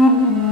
Mm-hmm.